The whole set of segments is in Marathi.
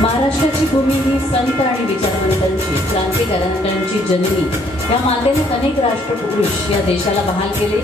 महाराष्ट्राची भूमी ही संत आणि विचारवंतांची क्रांतिकारकांची जननी. या मातेने अनेक राष्ट्रपुरुष या देशाला बहाल केले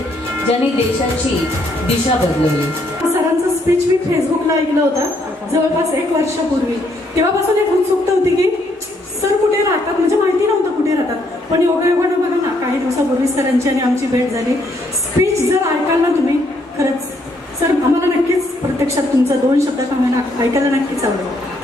ज्यांनी देशाची दिशा बदलवली. सरांचं स्पीच मी फेसबुकला ऐकलं होतं जवळपास एक वर्षापूर्वी. तेव्हापासून एक उत्सुकता होती की सर कुठे राहतात? म्हणजे माहिती नव्हतं कुठे राहतात. पण योगायोगानं बघा ना काही दिवसापूर्वी सरांची आणि आमची भेट झाली. स्पीच जर ऐकाल ना तुम्ही खरंच सर आम्हाला नक्कीच प्रत्यक्षात तुमचा दोन शब्द आम्हाला ऐकायला नक्कीच आवडेल.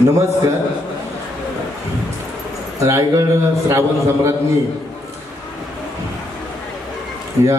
नमस्कार. रायगड श्रावण सम्राज्ञी. या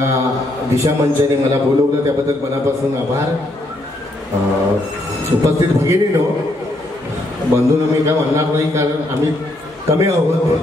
दिशा मंचाने मला बोलवलं त्याबद्दल मनापासून आभार. उपस्थित भगिनीनो बंधून मी काय म्हणणार नाही कारण आम्ही कमी आहोत.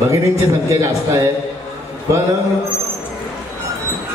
भगिनींची संख्या जास्त आहे. पण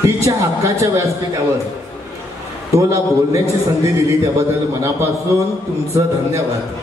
तिच्या हक्काच्या व्यासपीठावर तोला बोलण्याची संधी दिली त्याबद्दल मनापासून तुमचं धन्यवाद.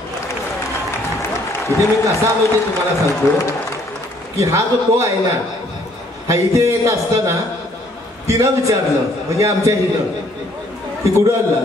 इथे मी कसा आलो ते तुम्हाला सांगतो. की हा जो तो आहे ना हा इथे येत असताना तिनं विचारलं म्हणजे आमच्या हिनं. ती कुठं आणला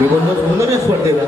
मी बोललो होणार स्पर्धेला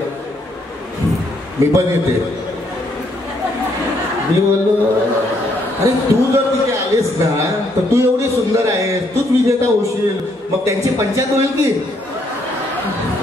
मी पण येते. मी बोललो अरे तू जर तिथे आलीस ना तर तू एवढी सुंदर आहेस तूच विजेता होशील. मग त्यांची पंचायत होईल की?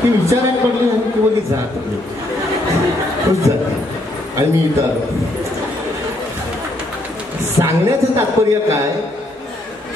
ती विचारायला पडली आणि तू बोलली जात तूच आणि मी इतर सांगण्याचं तात्पर्य काय?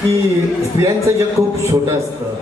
की स्त्रियांचं जग खूप छोटं असतं.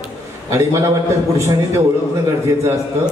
आणि मला वाटतं पुरुषांनी ते ओळखणं गरजेचं असतं.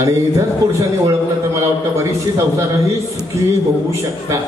आणि जर पुरुषांनी ओळखलं तर मला वाटतं बरीचशी संसारही सुखी होऊ शकतात.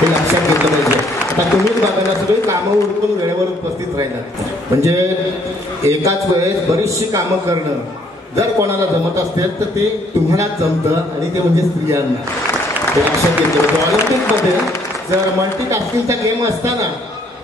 हे लक्षात घेतलं पाहिजे. आता तुम्हीच बघायला सगळी कामं उरकून वेळेवर उपस्थित राहिला म्हणजे एकाच वेळेस बरीचशी कामं करणं जर कोणाला जमत असेल तर ते तुम्हालाच जमतं आणि ते म्हणजे स्त्रियांना. हे लक्षात घेतलं पाहिजे. ऑलिम्पिकमध्ये जर मल्टीटास्किंगचा गेम असताना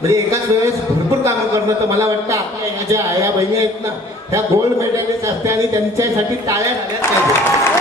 म्हणजे एकाच वेळेस भरपूर कामं करणं तर मला वाटतं आपल्या ह्या ज्या आया बहिणी आहेत ना ह्या गोल्ड मेडलिस्ट असते आणि त्यांच्यासाठी टाळ्या झाल्याच पाहिजे.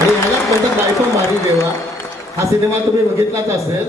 आणि यालाच म्हणतात बायको माझी देवा. हा सिनेमा तुम्ही बघितलाच असेल.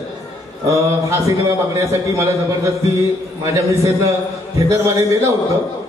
हा सिनेमा बघण्यासाठी मला जबरदस्ती माझ्या मिसेसनं थिएटरमध्ये नेलं होतं.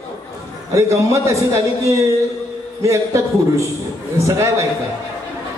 आणि गंमत अशी झाली की मी एकटाच पुरुष सगळ्या बायका.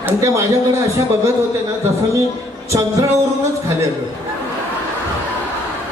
आणि त्या माझ्याकडे अशा बघत होते ना जसं मी चंद्रावरूनच खाली आलो.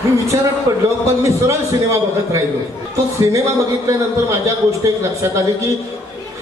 मी विचारात पडलो पण मी सरळ सिनेमा बघत राहिलो. तो सिनेमा बघितल्यानंतर माझ्या गोष्ट एक लक्षात आली की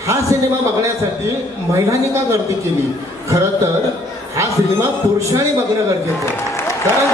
हा सिनेमा बघण्यासाठी महिलांनी का गर्दी केली? खरं तर हा सिनेमा पुरुषांनी बघणं गरजेचं आहे. कारण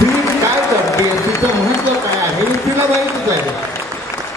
ती काय करते? तिचं महत्त्व काय आहे? हे तिला माहितीच आहे.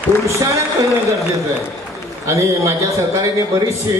पुरुषांना कळणं गरजेचं आहे. आणि माझ्या सरकारने बरीचशी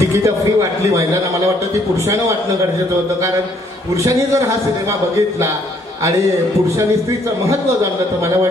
तिकीटं फ्री वाटली महिलांना. मला वाटतं ती पुरुषांना वाटणं गरजेचं होतं. कारण पुरुषांनी जर हा सिनेमा बघितला आणि पुरुषांनी स्त्रीचं महत्त्व जाणलं तर मला वाटतं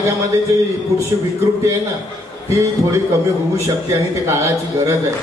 समाजामध्ये जी पुरुष विकृती आहे ना ती थोडी कमी होऊ शकते आणि ते काळाची गरज आहे.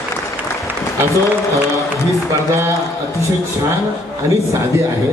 असं ही स्पर्धा अतिशय छान आणि साधी आहे.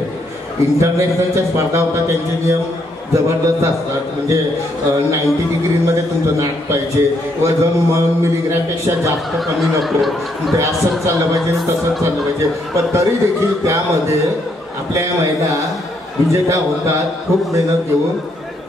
इंटरनॅशनलच्या स्पर्धा होतात त्यांचे नियम जबरदस्त असतात. म्हणजे नाईन्टी डिग्रीमध्ये तुमचं नाक पाहिजे. वजन मन मिलीग्रॅमपेक्षा जास्त कमी नको. ते असंच चाललं पाहिजे तसंच चाललं पाहिजे. पण तरी देखील त्यामध्ये आपल्या या महिला विजेता होतात खूप मेहनत घेऊन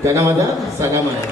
त्यांना माझा सलाम आहे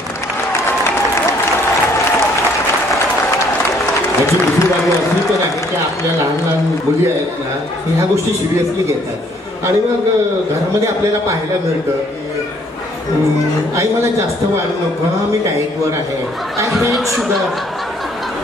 याची दुसरी बाजू असली पण आहे की आपल्या लहान लहान मुली आहेत ना ह्या गोष्टी सिरियसली घेतात. आणि मग घरामध्ये आपल्याला पाहायला मिळतं की आई मला जास्त वाढू नको मी डाएटवर आहे. आय हेट शुगर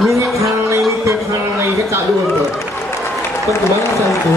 मी हे खाणार नाही मी ते खाणार नाही हे चालू होतं. पण तुम्हाला सांगतो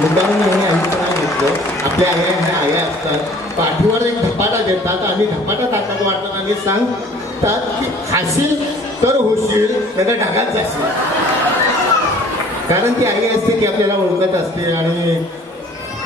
मुद्दाम म्हणून आईचं नाही घेतलं. आपल्या आया ह्या आया असतात. पाठीवर देतात आम्ही धपाटा ताकद वाटतात आणि सांगतात की खाशील तर होशील नाही तर ढगात जाशील. कारण ती आई असते ती आपल्याला ओळखत असते आणि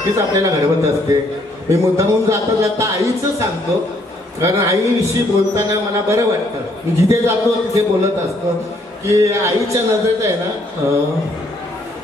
तीच आपल्याला घडवत असते. मी मुद्दामून जाता जाता आईचं सांगतो. कारण आईविषयी बोलताना मला बरं वाटतं. जिथे जातो तिथे बोलत असतो की आईच्या नजरेत आहे ना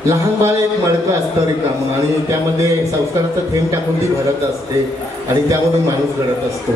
लहान बाळ एक मडकं असतं रिकामं आणि त्यामध्ये संस्काराचं थेंब टाकून ती भरत असते आणि त्यामधून माणूस घडत असतो.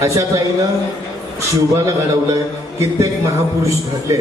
अशाच आईनं शिवबाला घडवलंय. कित्येक महापुरुष घडले.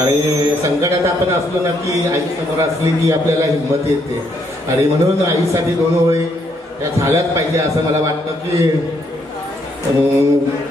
आणि संकटात आपण असलो ना की आई समोर असली की आपल्याला हिंमत येते. आणि म्हणून आईसाठी दोन होय त्या झाल्याच पाहिजे असं मला वाटतं की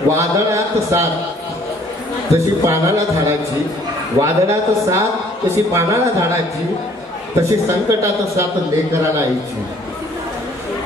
वादळात साथ जशी पानाला झाडाची वादळाचं साथ तशी पानाला झाडाची तशी संकटाचं साथ लेकराला यायची.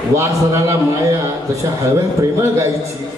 वासराला माया जशा हळव्या प्रेमळ गायची.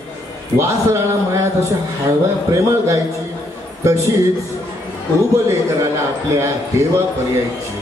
वासराला माया जशा हळव्या प्रेमळ गायची. तशीच उब लेकराला आपल्या देवा पर्यायची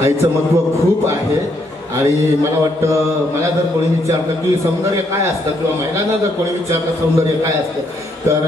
आईचं महत्त्व खूप आहे. आणि मला वाटतं मला जर कोणी विचारलं की सौंदर्य काय असतं किंवा महिलांना जर कोणी विचारलं सौंदर्य काय असतं तर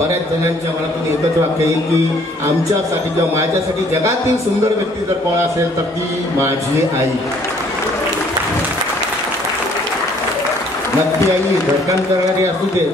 बऱ्याच जणांच्या मनातून एकच वाक्य येईल की आमच्यासाठी किंवा माझ्यासाठी जगातील सुंदर व्यक्ती जर कोण असेल तर ती माझी आई. नक्की आई धडकन करणारी असू दे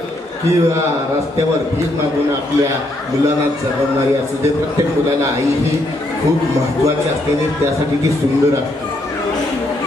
किंवा रस्त्यावर भीक मागून आपल्या मुलांना जगवणारी असू दे प्रत्येक मुलाला आई ही खूप महत्वाची असते आणि त्यासाठी ती सुंदर असते.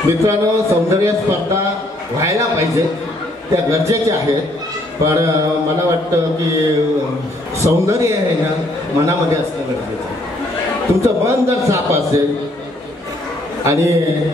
मित्रांनो सौंदर्य स्पर्धा व्हायला पाहिजे. त्या गरजेच्या आहेत. पण मला वाटतं की सौंदर्य आहे ना मनामध्ये असणं गरजेचं आहे. तुमचं मन जर साफ असेल आणि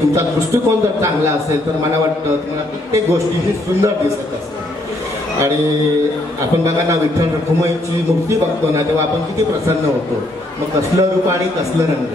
तुमचा दृष्टिकोन जर चांगला असेल तर मला वाटतं तुम्हाला प्रत्येक गोष्टी ही सुंदर दिसत असते आणि आपण बघा ना विठ्ठल रखुमाईची मूर्ती बघतो ना तेव्हा आपण किती प्रसन्न होतो. मग कसलं रूप आणि कसलं रंग?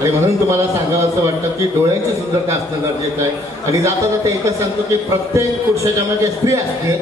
आणि म्हणून तुम्हाला सांगावं असं वाटतं की डोळ्यांची सुंदरता असणं गरजेचं आहे. आणि जाता जाता एकच सांगतो की प्रत्येक पुरुषाच्या मागे स्त्री असते.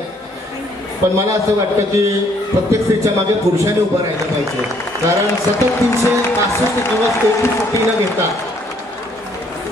पण मला असं वाटतं की प्रत्येक स्त्रीच्या मागे पुरुषाने उभं राहिलं पाहिजे. कारण सतत तीनशे पासष्ट दिवस एकही सुट्टी न घेता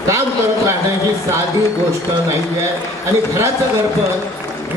काम करत राहणं ही साधी गोष्ट नाही आहे आणि घराचं घरपण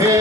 हे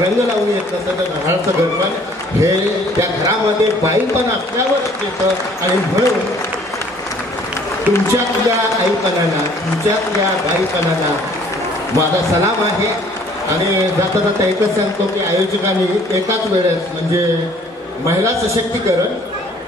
रंग लावून येत नसतं तर घराचं घरपण हे त्या घरामध्ये बाईपण असल्यावरच येतं. आणि म्हणून तुमच्यातल्या आईपणाला तुमच्यातल्या बाईपणाला माझा सलाम आहे. आणि जाता जाता एकच सांगतो की आयोजकांनी एकाच वेळेस म्हणजे महिला सशक्तीकरण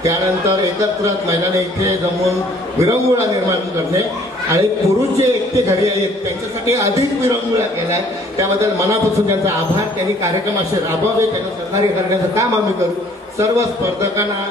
त्यानंतर एकत्र महिलांना इथे जमून विरंगुळा निर्माण करणे आणि पुरुष जे एकटे घरी आहेत त्यांच्यासाठी अधिक विरंगुळा केला आहे त्याबद्दल मनापासून त्यांचा आभार. त्यांनी कार्यक्रम असे राबवावे त्यांना सहकार्य करण्याचं काम आम्ही करू. सर्व स्पर्धकांना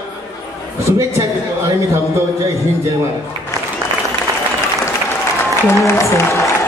शुभेच्छा देतो. आणि मी थांबतो. जय हिंद जय महाराज